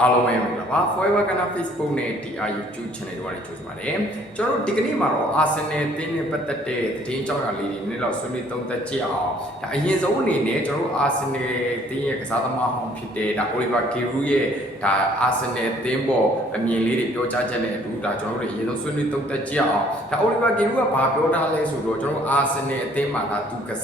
အားလုံးပဲမင်္ဂလာပါ Forever Ghana Facebook နဲ့ TR YouTube Channel တို့ကနေကြိုဆိုပါတယ်ကျွန်တော်တို့ဒီကနေ့မှာတော့ Arsenal အသင်းနဲ့ပတ်သက်တဲ့သတင်းကြောင်းရာလေးတွေနည်းနည်းလောက်ဆွေးနွေးသုံးသပ်ကြည့်အောင်ဒါအရင်ဆုံးအနေနဲ့ကျွန်တော်တို့ Arsenal အသင်းရဲ့ကစားသမားဟောင်းဖြစ်တဲ့ဒါ Oliver Giroud ရဲ့ဒါ Arsenal အသင်းပေါ်အမြင်လေးတွေပြောကြားချက်နဲ့အတူဒါကျွန်တော်တို့အရင်ဆုံးဆွေးနွေးသုံးသပ်ကြည့်အောင်ဒါ Oliver Giroud ကဘာပြောထားလဲဆိုတော့ကျွန်တော်တို့ Arsenal အသင်းမှာဒါသူက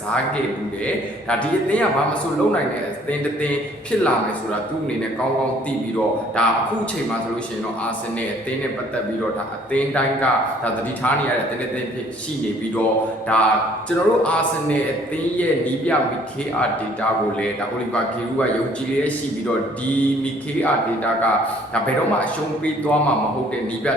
စားခဲ့ဘူးတယ်ဒါဒီအသင်းကဘာမှဆိုလုံနိုင်တဲ့အသင်းတစ်သင်းဖြစ်လာမယ်ဆိုတာသူ့အနေနဲ့ကောင်းကောင်းသိပြီးတော့ဒါအခုချိန်မှာဆိုလို့ရှိရင်တော့အာဆင်နယ်အသင်းနဲ့ပတ်သက်ပြီးတော့ဒါအသင်းတိုင်းကဒါသတိထားနေရတဲ့အသင်းတစ်သင်းဖြစ်ရှိနေပြီးတော့ဒါကျွန်တော်တို့အာဆင်နယ်အသင်းရဲ့နီးပြ MKR data ကိုလည်းဒါ Oliver Giroud ကယုံကြည်လေးရှိပြီးတော့ဒီ MKR data ကဒါဘယ်တော့မှအရှုံးပေးသွားမှာမဟုတ်တဲ့နီးပြ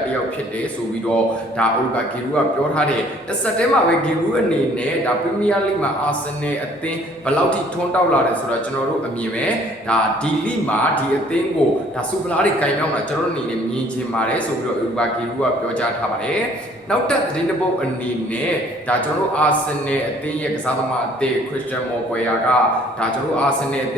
တစ်ယောက်ဖြစ်တယ်ဆိုပြီးတော့ဒါ Oliver Giroud ကပြောထားတဲ့တစ်ဆက်တည်းမှာပဲ Giroud အနေနဲ့ဒါ Premier League မှာ Arsenal အသင်းဘယ်လောက်ထိထွန်းတောက်လာတယ်ဆိုတော့ကျွန်တော်တို့အမြင်ပဲဒါဒီလိမှာဒီအသင်းကိုဒါစူပလာတွေကင်မြောက်တာကျွန်တော်တို့အနေနဲ့မြင်ချင်ပါတယ်ဆိုပြီးတော့ Oliver Giroud ကပြောကြားထားပါတယ်နောက်ထပ်သတင်းတစ်ပုဒ်အနေနဲ့ဒါကျွန်တော်တို့ Arsenal အသင်းရဲ့ကစားသမားအသင်း Christian Moguer ကဒါကျွန်တော်တို့ Arsenal အသ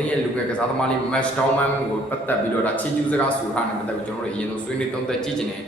င်းရဲ့လူငယ်ကစားသမားလေး Max Dorman ကိုပတ်သက်ပြီးတော့ဒါချီးကျူးစကားဆိုထားတယ်ပတ်သက်ပြီးကျွန်တော်တို့အရင်ဆုံးဆွေးနွေးသုံးသပ်ကြည့်ချင်တယ်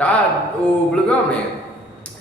ဒါဟိုဘယ်လိုပြောမလဲ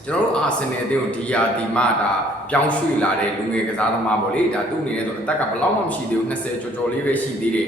ကျွန်တော်တို့အာဆင်နယ်အသင်းကိုဒီယာဒီမဒါပြောင်းရွှေ့လာတဲ့လူငယ်ကစားသမားပေါ့လေဒါသူ့အနေနဲ့ဆိုအသက်ကဘယ်လောက်မှမရှိသေးဘူး20ကျော်ကျော်လေးပဲရှိသေးတယ်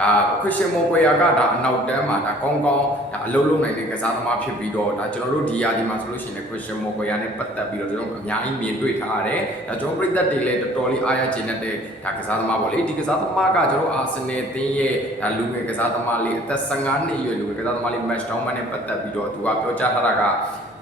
ဒါခရစ်စတန်မိုကွေယာကဒါအနောက်တန်းမှာဒါကောင်းကောင်းဒါအလုံးလုံးနိုင်တဲ့ကစားသမားဖြစ်ပြီးတော့ဒါကျွန်တော်တို့ဒီယာဒီမှာဆိုလို့ရှိရင်ခရစ်စတန်မိုကွေယာနဲ့ပတ်သက်ပြီးတော့ကျွန်တော်တို့အများကြီးမြင်တွေ့ထားရတယ်ဒါကျွန်တော်ပြည်သက်တွေလည်းတော်တော်လေးအားရချင်တဲ့ဒါကစားသမားပေါ့လေဒီကစားသမားကကျွန်တော်အာဆင်နယ်အသင်းရဲ့ဒါလူငယ်ကစားသမားလေးအသက်15နှစ်အရွယ်လူငယ်ကစားသမားလေး match down နဲ့ပတ်သက်ပြီးတော့သူကပြောကြားထားတာက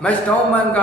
match down man က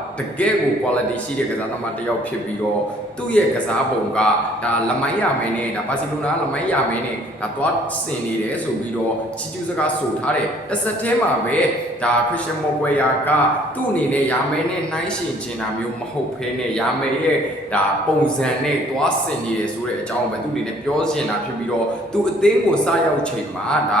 တကယ်ကို quality ရှိတဲ့ကစားသမားတစ်ယောက်ဖြစ်ပြီးတော့သူ့ရဲ့ကစားပုံကဒါလမိုင်းရမယ်နဲ့ဒါဘာစီလိုနာလမိုင်းရမယ်နဲ့ဒါသွားဆင်နေတယ်ဆိုပြီးတော့ချီကျူးစကားဆိုထားတယ်တစ်ဆက်တည်းမှာပဲဒါခရစ်စတန်မိုကွေယာကသူ့အနေနဲ့ရာမယ်နဲ့နှိုင်းရှင်ချင်တာမျိုးမဟုတ်ဘဲနဲ့ရာမယ်ရဲ့ဒါပုံစံနဲ့သွားဆင်နေတယ်ဆိုတဲ့အကြောင်းပဲသူ့အနေနဲ့ပြောချင်တာဖြစ်ပြီးတော့သူ့အသင်းကိုစရောက်ချိန်မှာဒါ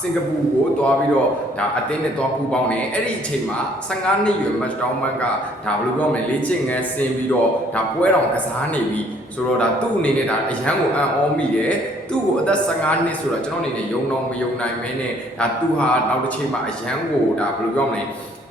စင်ကာပူကိုသွားပြီးတော့ဒါအသင်းနဲ့သွားပူးပေါင်းတယ်အဲ့ဒီအချိန်မှာ15နှစ်ရွယ် match down man ကဒါဘယ်လိုပြောမလဲလေ့ကျင့်ငန်းဆင်းပြီးတော့ဒါပွဲတော်ကစားနေပြီဆိုတော့ဒါသူ့အနေနဲ့ဒါအရန်ကိုအံ့ဩမိတယ်သူ့ကိုအသက်15နှစ်ဆိုတော့ကျွန်တော်အနေနဲ့ယုံတော့မယုံနိုင်မဲနဲ့ဒါသူဟာနောက်တစ်ချိန်မှာအရန်ကိုဒါဘယ်လိုပြောမလဲ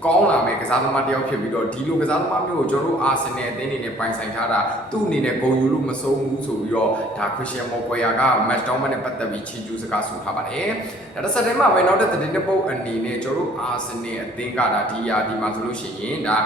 ကောင်းလာမယ်ကစားသမားတစ်ယောက်ဖြစ်ပြီးတော့ဒီလိုကစားသမားမျိုးကိုကျွန်တော်တို့အာဆင်နယ်အသင်းအနေနဲ့ပိုင်ဆိုင်ထားတာသူ့အနေနဲ့ဂုဏ်ယူလို့မဆုံးဘူးဆိုပြီးတော့ဒါခရစ်ယာန်မော်ကွယ်ယာက match down နဲ့ပတ်သက်ပြီးချီကျူးစကားဆိုထားပါတယ်ဒါတစ်ဆက်တည်းမှာပဲနောက်တဲ့သတင်းတစ်ပုဒ်အနေနဲ့ကျွန်တော်တို့အာဆင်နယ်အသင်းကဒါဒီယာဒီမှာဆိုလို့ရှိရင်ဒါ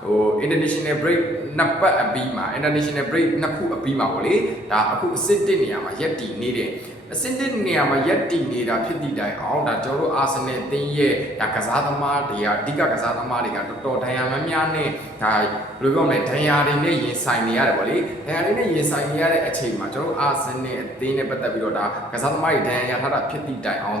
ဟို international break နှစ်ပတ်အပြီးမှာ international break နှစ်ခုအပြီးမှာပေါ့လေဒါအခုအစစ်တစ်နေရာမှာရက်တည်နေတယ် အစင်တဲ့နေရာမှာရက်တည်နေတာဖြစ်သည့်တိုင်အောင်ဒါကျွန်တော်တို့အာဆင်နယ်အသင်းရဲ့ဒါကစားသမားတွေကအဓိကကစားသမားတွေကတော်တော်ဒဏ်ရာမများနဲ့ဒါဘယ်လိုပြောမလဲဒဏ်ရာတွေနဲ့ရင်ဆိုင်နေရတယ်ဗောလေဒဏ်ရာတွေနဲ့ရင်ဆိုင်နေရတဲ့အချိန်မှာကျွန်တော်တို့အာဆင်နယ်အသင်းနဲ့ပတ်သက်ပြီးတော့ဒါကစားသမားတွေဒဏ်ရာရထားတာဖြစ်သည့်တိုင်အောင်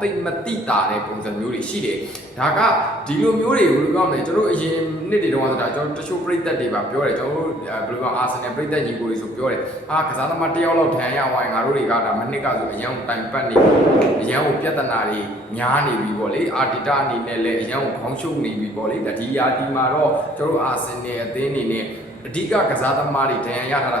တိတ်မတိတာတဲ့ပုံစံမျိုးတွေရှိတယ်ဒါကဒီလိုမျိုးတွေဘယ်လိုပြောမလဲကျွန်တော်တို့အရင်နှစ်တွေတုန်းကဆိုတာကျွန်တော်တချို့ပြည်သက်တွေပါပြောတယ်ကျွန်တော်တို့ဘယ်လိုပြောအာဆင်နယ်ပြည်သက်ညီကိုတွေဆိုပြောတယ်အာကစားသမားတယောက်လောက်ဒဏ်ရာရဝိုင်းငါတို့တွေကဒါမနစ်ကဆိုအရင်တိုင်ပတ်နေပြီအရန်ကိုပြဿနာတွေများနေပြီပေါ့လေအာတီတာအနေနဲ့လည်းအရန်ကိုခေါင်းရှုပ်နေပြီပေါ့လေဒါဒီယာဒီမှာတော့ကျွန်တော်တို့အာဆင်နယ်အသင်းအနေနဲ့အဓိကကစားသမားတွေဒဏ်ရာရထားတာ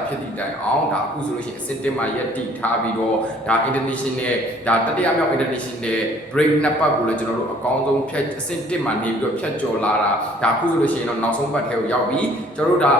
ဖြစ်သည့်တိုင်အောင်ဒါအခုဆိုလို့ရှိရင်အစင်တင်မှာရက်တိထားပြီးတော့ဒါ international ဒါတတိယမြောက် international break နှစ်ပတ်ကိုလည်းကျွန်တော်တို့အကောင်းဆုံးဖြတ်အစင်တင်မှာနေပြီးတော့ဖြတ်ကျော်လာတာဒါအခုဆိုလို့ရှိရင်တော့နောက်ဆုံးပတ်ထဲကိုရောက်ပြီကျွန်တော်တို့ဒါ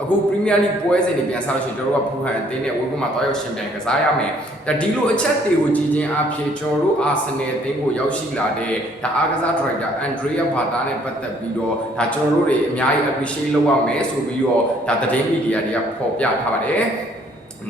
အခု Premier League ပွဲစဉ်တွေပြန်ဆလို့ရှိရင်တို့ကဖူဟန်အသင်းနဲ့ဝေးကွန်းမှာတောက်ရောက်ရှင်ပြန်ကစားရမယ်။ဒါဒီလိုအချက်တွေကိုကြည်ချင်းအဖြစ်ကျွန်တော်တို့ Arsenal အသင်းကိုရောက်ရှိလာတဲ့ဒါအားကစား director Andrea Bata နဲ့ပတ်သက်ပြီးတော့ဒါကျွန်တော်တို့တွေအများကြီး appreciate လုပ်ရမယ်ဆိုပြီးတော့ဒါသတင်းမီဒီယာတွေကဖော်ပြထားပါတယ်။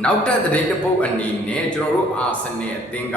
နောက်တဲ့သတင်းတစ်ပုဒ်အနေနဲ့ကျွန်တော်တို့အာဆင်နယ်အသင်းက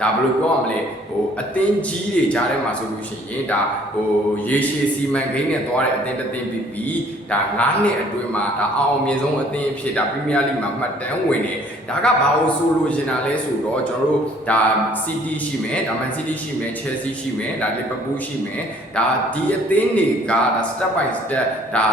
ဒါဘယ်လိုပြောရမလဲဟိုအသင်းကြီးတွေကြားထဲမှာဆိုလို့ရှိရင်ဒါဟိုရေရှည်စီမံကိန်းနဲ့သွားတဲ့အသင်းတစ်သင်းပြီးပြီးဒါ9နှစ်အတွင်းမှာဒါအောင်အောင်မြင်ဆုံးအသင်းအဖြစ်ဒါပရီးမီးယားလိမှာမှတ်တမ်းဝင်နေဒါကဘာလို့ဆိုလို့ရှင်တာလဲဆိုတော့ကျွန်တော်တို့ဒါ City ရှိမယ်ဒါ Man City ရှိမယ် Chelsea ရှိမယ်ဒါ Liverpool ရှိမယ်ဒါဒီအသင်းတွေကဒါ step by step ဒါ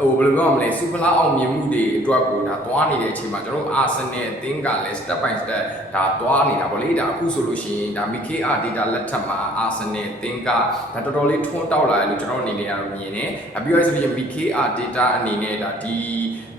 ဟိုဘယ်လိုပြောမလဲစူပလာအောင်မြင်မှုတွေအတွက်ကိုဒါသွားနေတဲ့အချိန်မှာကျွန်တော်အာဆင်နယ်အသင်းကလည်း step by step ဒါသွားနေတာဗောလေဒါအခုဆိုလို့ရှိရင်ဒါ MKR data လက်ထက်မှာအာဆင်နယ်အသင်းကဒါတော်တော်လေးထွန်းတောက်လာတယ်လို့ကျွန်တော်အနေနဲ့ကတော့မြင်တယ်။အပြီးတော့ဆိုရင် MKR data အနေနဲ့ဒါဒီ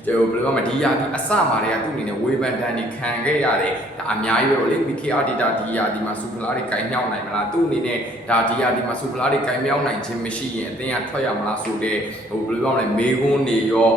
ကျွန်တော်ဘယ်လိုပြောမလဲဒီယာဒီအစမှာတွေကသူ့အနေနဲ့ဝေဖန်တန်းနေခံခဲ့ရတယ်ဒါအများကြီးပဲပေါ့လေ PKR data ဒီယာဒီမှာစူဖလားတွေကင်မြောက်နိုင်မလားသူ့အနေနဲ့ဒါဒီယာဒီမှာစူဖလားတွေကင်မြောက်နိုင်ခြင်းမရှိရင်အသင်းကထွက်ရမလားဆိုတဲ့ဟိုဘယ်လိုပြောမလဲမေကွန်းနေရော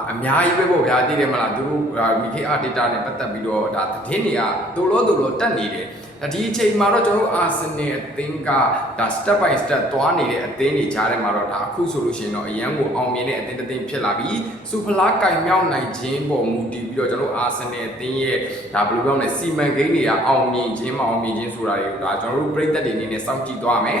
အများကြီးပဲပေါ့ဗျာသိတယ်မလားသူတို့ PKR data နဲ့ပတ်သက်ပြီးတော့ဒါသတင်းတွေကတိုးလို့တိုးလို့တက်နေတယ် ဒါဒီအချိန်မှာတော့ကျွန်တော်တို့အာဆင်နယ်အသင်းကဒါ step by step သွားနေတဲ့အသင်းတွေကြားထဲမှာတော့ဒါအခုဆိုလို့ရှိရင်တော့အရန်ကိုအောင်မြင်တဲ့အသင်းတစ်သင်းဖြစ်လာပြီးစူဖလားကင်မြောက်နိုင်ခြင်းပေါ်မူတည်ပြီးတော့ကျွန်တော်တို့အာဆင်နယ်အသင်းရဲ့ဒါဘယ်လိုပြောမလဲစီမံကိန်းတွေကအောင်မြင်ခြင်းမအောင်မြင်ခြင်းဆိုတာတွေကိုဒါကျွန်တော်တို့ပြည်သက်တွေအနေနဲ့စောင့်ကြည့်သွားမယ်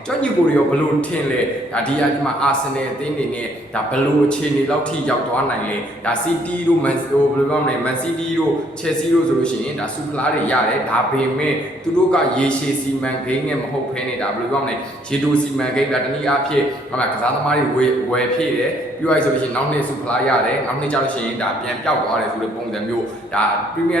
ကြောင့်ညီကိုတွေရောဘယ်လိုထင်လဲဒါဒီအကြီးမှာအာဆင်နယ်အသင်းတွေနဲ့ဒါဘယ်လိုအခြေအနေလောက်ထိရောက်သွားနိုင်လဲဒါ City တို့ Man ဟိုဘယ်လိုပြောမလဲ Man City တို့ Chelsea တို့ဆိုလို့ရှိရင်ဒါစူဖလားတွေရတယ်ဒါပေမဲ့သူတို့ကရေရှည်စီမံကိန်းနဲ့မဟုတ်ဘဲနဲ့ဒါဘယ်လိုပြောမလဲရေတိုစီမံကိန်းကတနည်းအားဖြင့်ဟိုမှာကစားသမားတွေဝယ်ဝယ်ဖြည့်တယ်ပြီးသွားဆိုလို့ရှိရင်နောက်နှစ်စူဖလားရတယ်နောက်နှစ်ကျလို့ရှိရင်ဒါပြန်ပြောက်သွားတယ်ဆိုတဲ့ပုံစံမျိုးဒါ Premier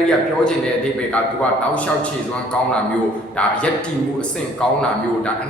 League ကပြောချင်တဲ့အဓိပ္ပာယ်ကသူကတောက်လျှောက်ခြေစွမ်းကောင်းတာမျိုးဒါရက်တီမှုအဆင့်ကောင်းတာမျိုးဒါနှ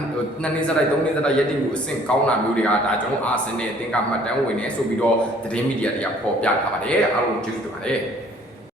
စ်နှစ်စတိုက်သုံးနှစ်စတိုက်ရက်တီမှုအဆင့်ကောင်းတာမျိုးတွေကဒါကျွန်တော်အာဆင်နယ်အသင်းကမှတ်တမ်းဝင်နေဆိုပြီးတော့သတင်းမီဒီယာတွေကပေါ်ပြထားပါတယ်အားလုံးကျေးဇူးတင်ပါတယ်